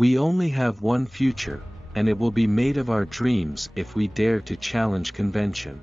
We only have one future, and it will be made of our dreams if we dare to challenge convention.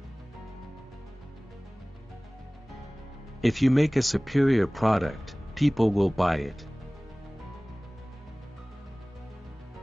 If you make a superior product, people will buy it.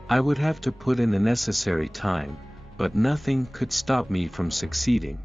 I would have to put in the necessary time, but nothing could stop me from succeeding.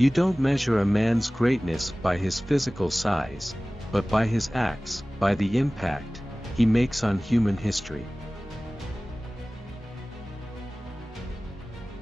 You don't measure a man's greatness by his physical size, but by his acts, by the impact he makes on human history.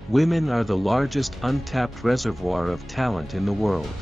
Women are the largest untapped reservoir of talent in the world.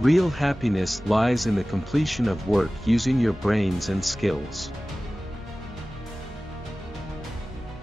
Real happiness lies in the completion of work using your brains and skills.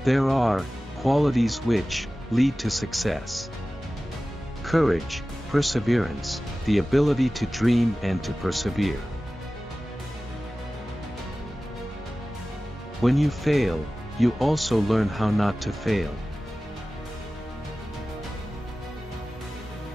There are qualities which lead to success. Courage, perseverance, the ability to dream and to persevere. When you fail, you also learn how not to fail.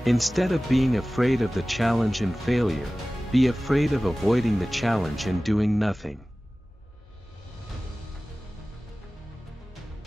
Instead of being afraid of the challenge and failure, be afraid of avoiding the challenge and doing nothing.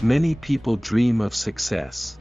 Many people dream of success.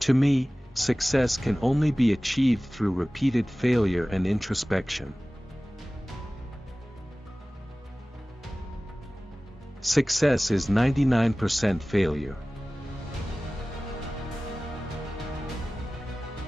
To me, success can only be achieved through repeated failure and introspection. Success is 99% failure.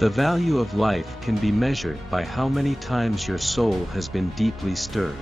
The value of life can be measured by how many times your soul has been deeply stirred.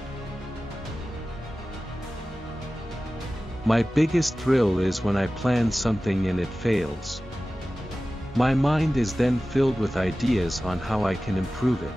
My biggest thrill is when I plan something and it fails. My mind is then filled with ideas on how I can improve it.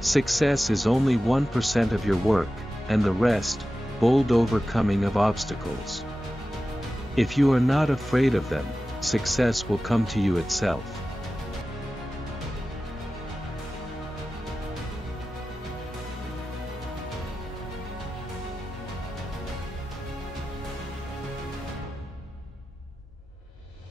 Success is only 1% of your work, and the rest, bold overcoming of obstacles. If you are not afraid of them, success will come to you itself.